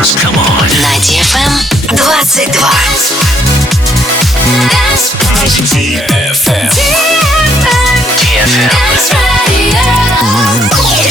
dance. Come on. На DFM 22. Dance DFM. DFM.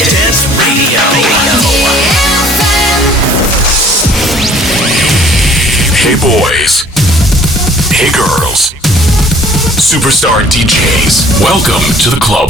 Dance Radio. Hey boys. Hey girls. Superstar DJs. Welcome to the club.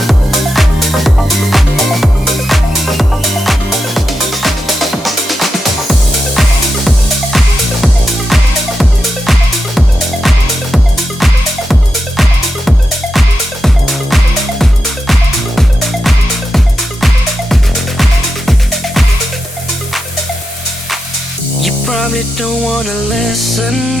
wanna listen.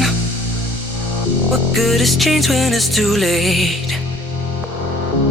What good is change when it's too late?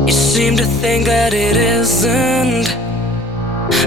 You seem to think that it isn't,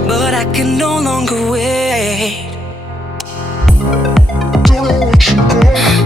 but I can no longer wait.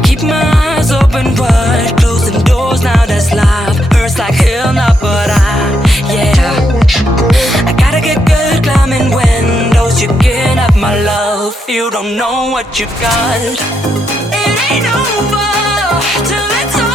Keep my eyes open wide, You don't know what you've got. It ain't over till it's over.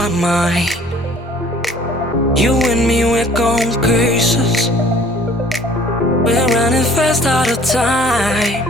My mind. You and me, we're going cases. We're running fast out of time.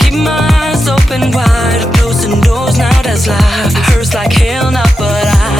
Keep my eyes open wide, closing doors now. That's life. Hurts like hell now, but I,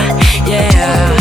yeah.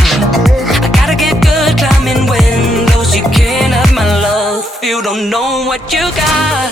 I gotta get good climbing windows. You can't have my love. You don't know what you got.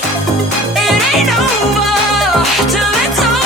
It ain't over till it's over.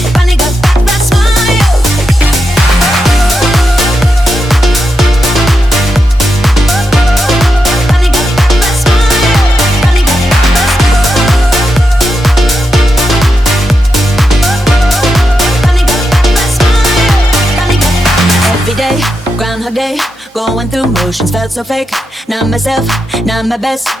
My best.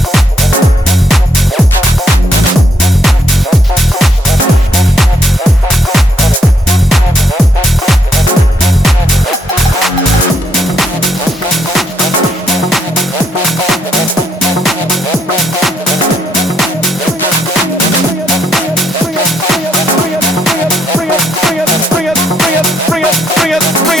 bring it, bring it, bring it, bring it.